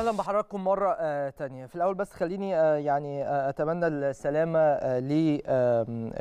أهلا بحضراتكم مره آه تانية. في الأول بس خليني آه يعني آه أتمنى السلامة آه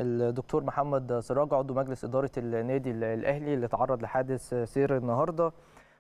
للدكتور محمد سراج عضو مجلس إدارة النادي الأهلي اللي تعرض لحادث سير النهارده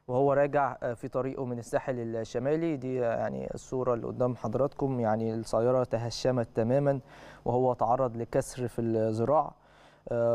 وهو راجع آه في طريقه من الساحل الشمالي. دي آه يعني الصورة اللي قدام حضراتكم يعني السيارة تهشمت تماما وهو تعرض لكسر في الذراع.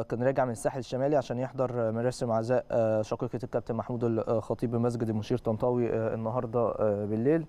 كان راجع من الساحل الشمالي عشان يحضر مراسم عزاء شقيقة الكابتن محمود الخطيب بمسجد المشير طنطاوي النهارده بالليل.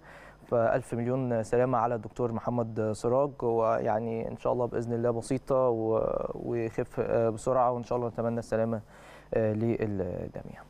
فألف مليون سلامة على الدكتور محمد سراج. ويعني إن شاء الله بإذن الله بسيطة ويخف بسرعة. وإن شاء الله نتمنى السلامة للجميع.